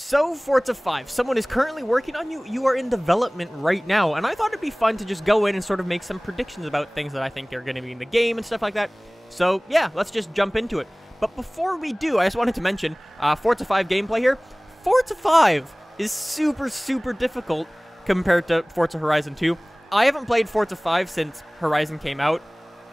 So, Forza 5, someone is currently working on you, you are in development right now, and I thought it'd be fun to just go in and sort of make some predictions about things that I think are going to be in the game and stuff like that. So, yeah, let's just jump into it. But before we do, I just wanted to mention, uh, Forza 5 gameplay here. Forza 5 is super, super difficult compared to Forza Horizon 2. I haven't played Forza 5 since Horizon came out,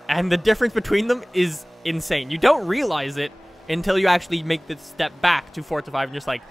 and the difference between them is insane. You don't realize it until you actually make the step back to Forza 5 and just like,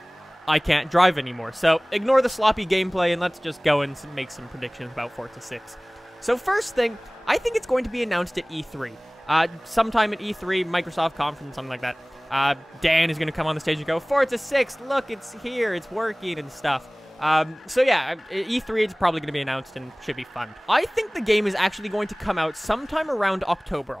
I can't drive anymore. So ignore the sloppy gameplay and let's just go and make some predictions about Forza 6. So first thing, I think it's going to be announced at E3. Uh, sometime at E3, Microsoft conference, something like that. Uh, Dan is going to come on the stage and go, Forza 6, look, it's here, it's working and stuff. Um, so yeah, E3 is probably going to be announced and should be fun. I think the game is actually going to come out sometime around October.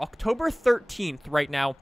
October 13th right now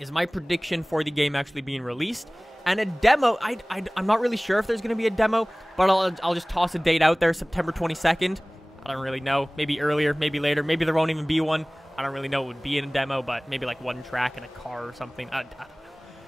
is my prediction for the game actually being released. And a demo, I, I, am not really sure if there's going to be a demo, but I'll, I'll just toss a date out there, September 22nd. I don't really know. Maybe earlier, maybe later. Maybe there won't even be one. I don't really know it would be in a demo, but maybe like one track in a car or something. I, I don't know.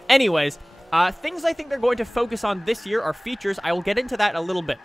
Anyways, uh, things I think they're going to focus on this year are features. I will get into that a little bit.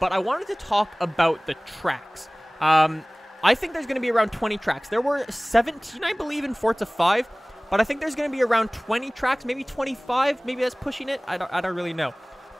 But I wanted to talk about the tracks. Um, I think there's going to be around 20 tracks. There were 17, I believe, in Forza 5. But I think there's going to be around 20 tracks, maybe 25. Maybe that's pushing it. I don't, I don't really know.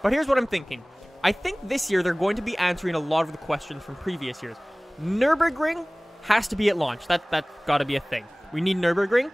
But here's what I'm thinking. I think this year they're going to be answering a lot of the questions from previous years. Nürburgring has to be at launch. That that got to be a thing. We need Nürburgring.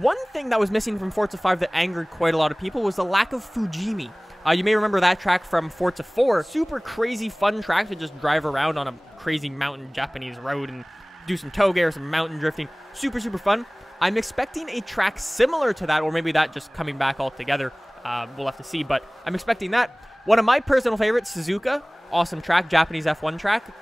One thing that was missing from Forza 5 that angered quite a lot of people was the lack of Fujimi. Uh, you may remember that track from Forza 4. Super crazy fun track to just drive around on a crazy mountain Japanese road and do some toge or some mountain drifting. Super, super fun. I'm expecting a track similar to that, or maybe that just coming back altogether. Uh, we'll have to see, but I'm expecting that. One of my personal favorites, Suzuka. Awesome track, Japanese F1 track,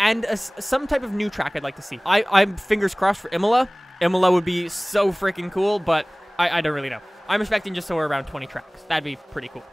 and a, some type of new track I'd like to see. I, I'm fingers crossed for Imola. Imola would be so freaking cool, but I, I don't really know. I'm expecting just somewhere around 20 tracks. That'd be pretty cool.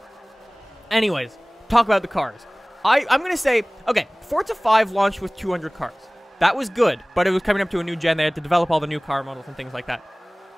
Anyways, talk about the cars. I, I'm going to say, okay, Forza 5 launched with 200 cars. That was good, but it was coming up to a new gen. They had to develop all the new car models and things like that.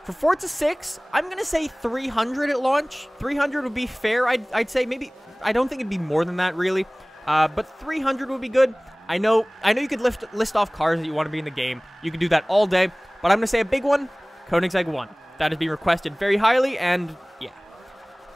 For Forza 6, I'm going to say 300 at launch. 300 would be fair. I'd, I'd say maybe, I don't think it'd be more than that, really. Uh, but 300 would be good. I know I know you could lift, list off cars that you want to be in the game. You could do that all day. But I'm going to say a big one, Koenigsegg 1. That has been requested very highly, and yeah.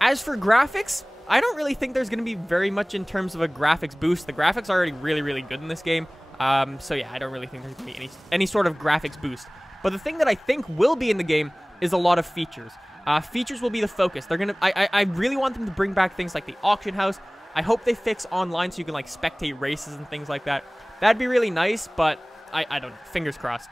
As for graphics, I don't really think there's going to be very much in terms of a graphics boost. The graphics are already really, really good in this game. Um, so yeah, I don't really think there's going to be any, any sort of graphics boost. But the thing that I think will be in the game is a lot of features. Uh, features will be the focus. They're gonna. I, I, I really want them to bring back things like the auction house. I hope they fix online so you can like spectate races and things like that. That'd be really nice, but I, I don't know. Fingers crossed.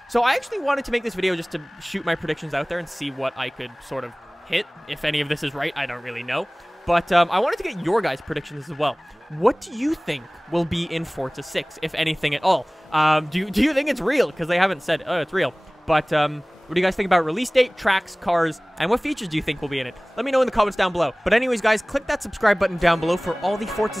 So I actually wanted to make this video just to shoot my predictions out there and see what I could sort of hit. If any of this is right, I don't really know. But um, I wanted to get your guys' predictions as well. What do you think will be in Forza 6, if anything at all? Um, do, you, do you think it's real? Because they haven't said, oh, it's real. But um, what do you guys think about release date, tracks, cars, and what features do you think will be in it? Let me know in the comments down below. But anyways, guys, click that subscribe button down below for all the Forza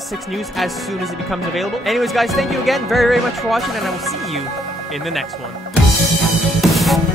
6 news as soon as it becomes available. Anyways, guys, thank you again very, very much for watching, and I will see you in the next one.